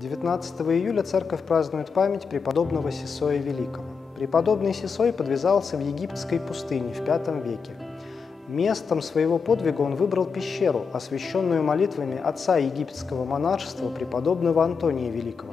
15 июля церковь празднует память преподобного Сесоя Великого. Преподобный Сесой подвязался в египетской пустыне в V веке. Местом своего подвига он выбрал пещеру, освященную молитвами отца египетского монашества преподобного Антония Великого.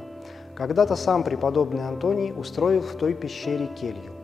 Когда-то сам преподобный Антоний устроил в той пещере келью.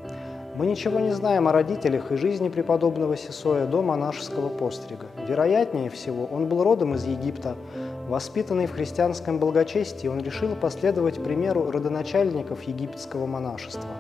Мы ничего не знаем о родителях и жизни преподобного Сесоя до монашеского пострига. Вероятнее всего, он был родом из Египта. Воспитанный в христианском благочестии, он решил последовать примеру родоначальников египетского монашества.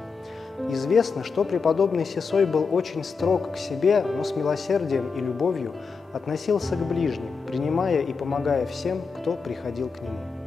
Известно, что преподобный Сесой был очень строг к себе, но с милосердием и любовью относился к ближним, принимая и помогая всем, кто приходил к нему.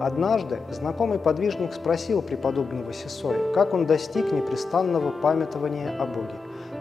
Однажды знакомый подвижник спросил преподобного Сесоя, как он достиг непрестанного памятования о Боге.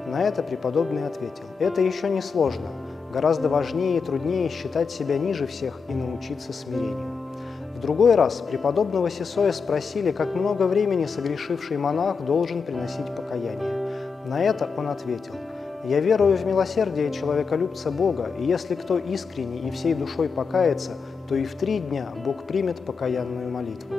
На это преподобный ответил, это еще не сложно, гораздо важнее и труднее считать себя ниже всех и научиться смирению. В другой раз преподобного Сесоя спросили, как много времени согрешивший монах должен приносить покаяние. На это он ответил – я верую в милосердие человеколюбца Бога, и если кто искренне и всей душой покается, то и в три дня Бог примет покаянную молитву.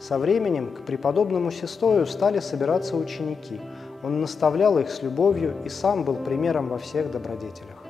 Со временем к преподобному Сестою стали собираться ученики. Он наставлял их с любовью и сам был примером во всех добродетелях.